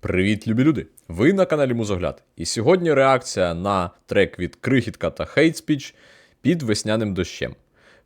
Привіт, любі люди! Ви на каналі Музогляд. І сьогодні реакція на трек від Крихітка та Speech під весняним дощем.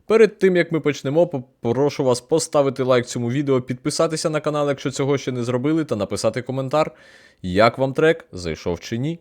Перед тим як ми почнемо, попрошу вас поставити лайк цьому відео, підписатися на канал, якщо цього ще не зробили, та написати коментар, як вам трек, зайшов чи ні.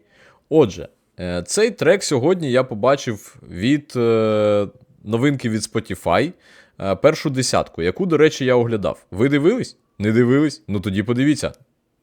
Отже, е, цей трек сьогодні я побачив від е, новинки від Spotify, е, першу десятку, яку, до речі, я оглядав. Ви дивились? Не дивились? Ну тоді подивіться.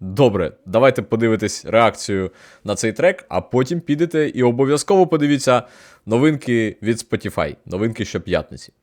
Добре, давайте подивитись реакцію на цей трек, а потім підете і обов'язково подивіться новинки від Spotify, новинки щоп'ятниці.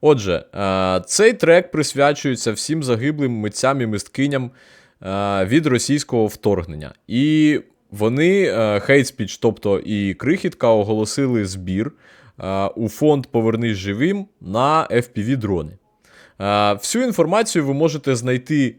Отже, е, цей трек присвячується всім загиблим митцям і мисткиням е, від російського вторгнення. І вони, е, Speech, тобто і Крихітка, оголосили збір у фонд Повернись живим на FPV-дрони. Всю інформацію ви можете знайти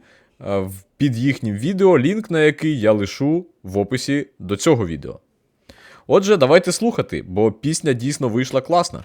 під їхнім відео, лінк на який я лишу в описі до цього відео. Отже, давайте слухати, бо пісня дійсно вийшла класна.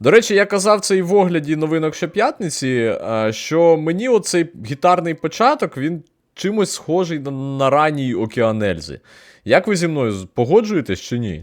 До речі, я казав це і в огляді новинок щоп'ятниці, що мені оцей гітарний початок він чимось схожий на ранній океанельзи. Як ви зі мною погоджуєтесь чи ні?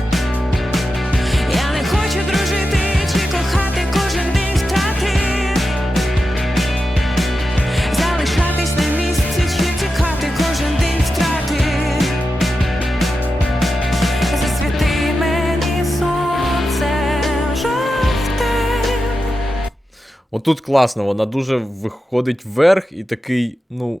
Отут класно, вона дуже виходить вверх і такий, ну,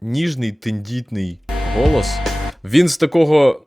ніжний, тендітний голос. Він з такого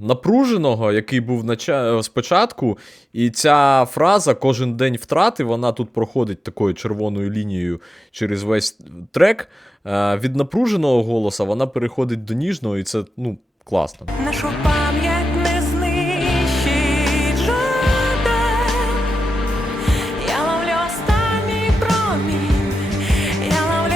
напруженого, який був нача... спочатку, і ця фраза кожен день втрати, вона тут проходить такою червоною лінією через весь трек. Е, від напруженого голоса вона переходить до ніжного, і це ну, класно. Нашу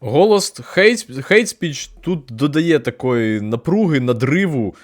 Голос Hate Speech тут додає такої напруги, надриву.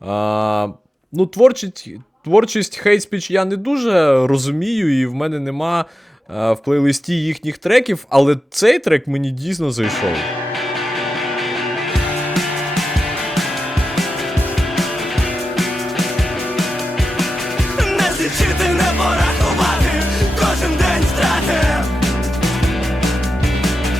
А, Ну, Творчість творчість Hate Speech я не дуже розумію, і в мене нема а, в плейлисті їхніх треків, але цей трек мені дійсно зайшов.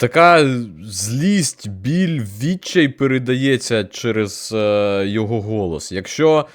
Така злість, біль, відчай передається через е, його голос. Якщо е,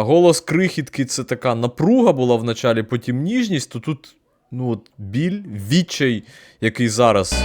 голос крихітки це така напруга була в началі, потім ніжність, то тут ну, от, біль, відчай, який зараз.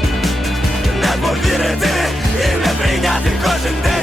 Не повірити і не прийняти кожен день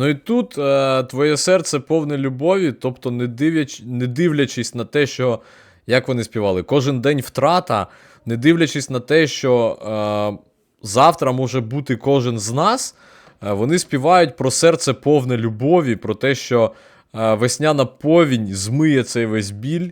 Ну і тут е, твоє серце повне любові, тобто не, дивляч, не дивлячись на те, що як вони співали, кожен день втрата, не дивлячись на те, що е, завтра може бути кожен з нас, е, вони співають про серце повне любові, про те, що е, весняна повінь змиє цей весь біль.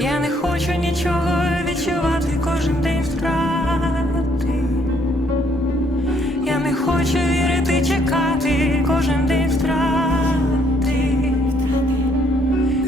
Я не хочу нічого відчувати кожен день втрати.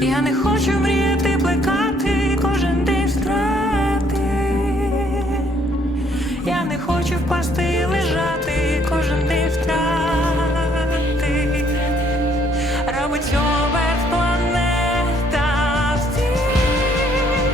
Я не хочу мріяти, плекати кожен день втрати. Я не хочу впасти і лежати кожен день втрати. Робить оберт планета втіче.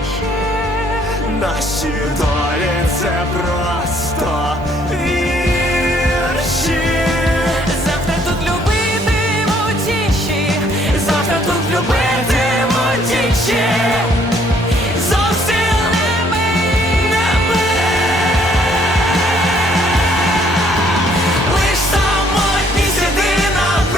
Наші долі це просто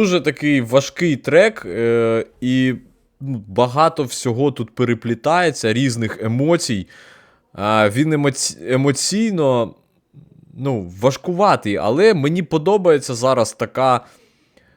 Дуже такий важкий трек, е, і ну, багато всього тут переплітається, різних емоцій. Е, він емоці... емоційно ну, важкуватий, але мені подобається зараз така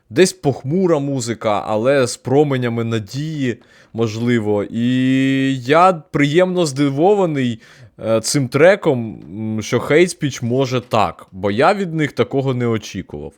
десь похмура музика, але з променями надії, можливо. І я приємно здивований е, цим треком, що Хейтспіч може так, бо я від них такого не очікував.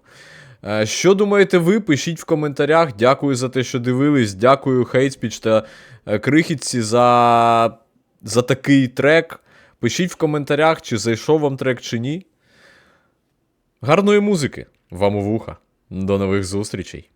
Е, Що думаєте ви? Пишіть в коментарях. Дякую за те, що дивились. Дякую Хейтспіч та е, Крихітці за, за такий трек. Пишіть в коментарях, чи зайшов вам трек, чи ні. Гарної музики вам у вуха. До нових зустрічей!